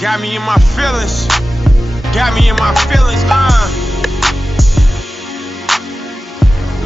Got me in my feelings. Got me in my feelings, uh.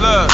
Look.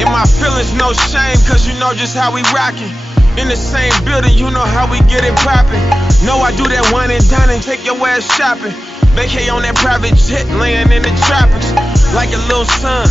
In my feelings, no shame, cause you know just how we rockin'. In the same building, you know how we get it poppin'. Know I do that wine and dine and take your ass shopping. Vacay on that private jet, laying in the tropics. Like a little son,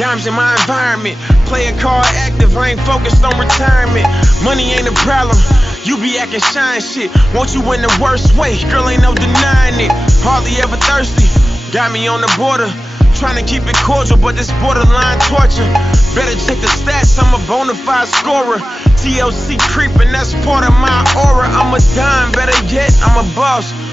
dimes in my environment. Playing card active, I ain't focused on retirement. Money ain't a problem. You be acting shine shit. Want you in the worst way, girl, ain't no denying it. Hardly ever thirsty, got me on the border. Trying to keep it cordial, but this borderline torture. Better check the stats, I'm a bona fide scorer. TLC creeping, that's part of my aura. I'm a dime, better yet, I'm a boss.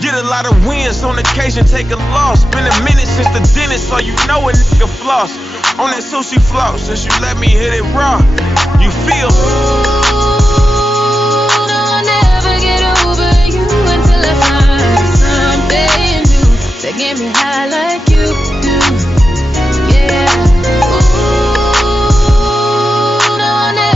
Get a lot of wins, on occasion take a loss. Been a minute since the dentist, so you know a nigga floss. On that sushi floss, since you let me hit it raw. You feel? Get me high like you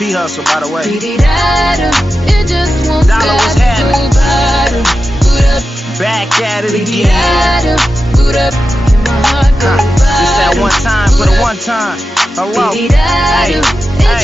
P Hustle, by the way. It just won't Dollar was happening. Go bottom, boo'd up, Back at it again. again. Boo'd up, and my heart go Huh. Just that one time for the one time. Hello. It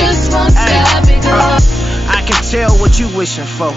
just won't stop. It go Uh, tell what you wishing for.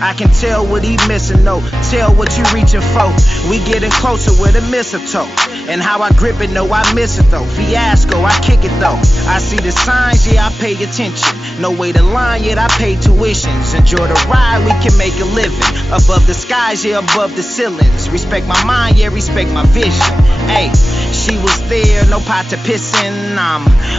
I can tell what he missing, no. Tell what you reaching for. We getting closer with a mistletoe. And how I grip it, no, I miss it though. Fiasco, I kick it though. I see the signs, yeah, I pay attention. No way to line, yet I pay tuitions. Enjoy the ride, we can make a living. Above the skies, yeah, above the ceilings. Respect my mind, yeah, respect my vision. Hey, she was there, no pot to pissin'. I'm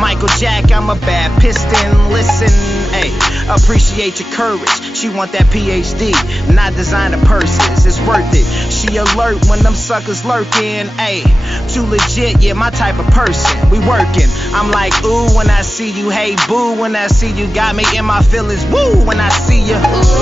Michael Jack, I'm a bad piston. Listen, hey, appreciate your courage. She want that PhD, not designer purses. It's worth it. She alert when them suckers lurking. Hey, too legit, yeah, my type of person. We working. I'm like, ooh, when I see you. Hey, boo, when I see you. Got me in my feelings. Woo, when I see you. Ooh,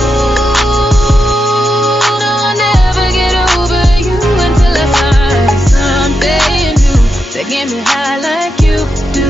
get me high like you do.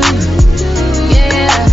Yeah.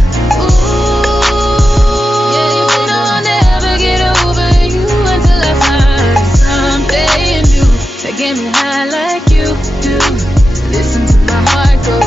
Get me high like you do. Listen to my heart go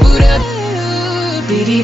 boo'd up, da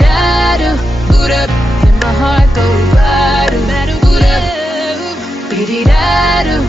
boo'd up, and my heart go bottom, boo'd up, beat da It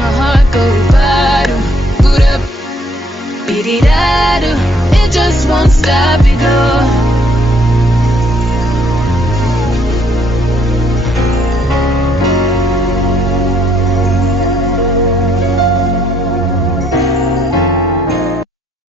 my heart go bottom, boo'd up, beat da It just won't stop, it.